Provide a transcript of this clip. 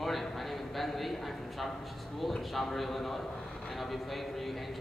Good morning. My name is Ben Lee. I'm from Sharp School in Schaumburg, Illinois, and I'll be playing for you and